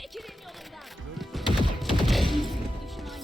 Çekilin. Düşman.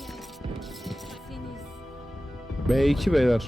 Seniz. B2 beyler.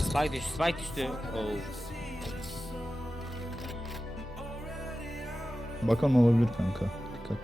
Spike düştü, spike düştü. Oo. Bakan olabilir kanka. Dikkat.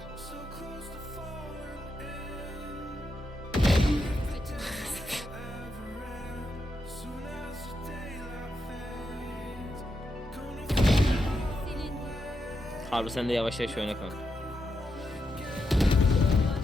Harbi sen de yavaş yavaş oyna kanka.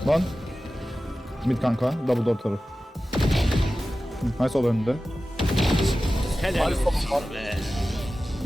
Lan. Mid kanka. Double door taraf. Nice ol önünde. Helal olsun be.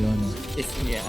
Yani. Kesin ya.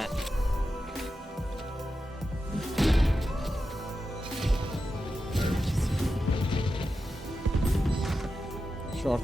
Short.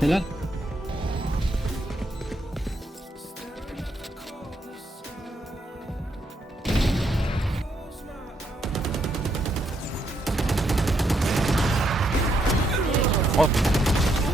Helal.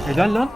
Helal lan.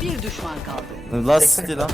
Bir düşman kaldı. Last city lan.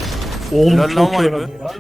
Oğlum Helal lan çok iyi vay be. oynadı ya.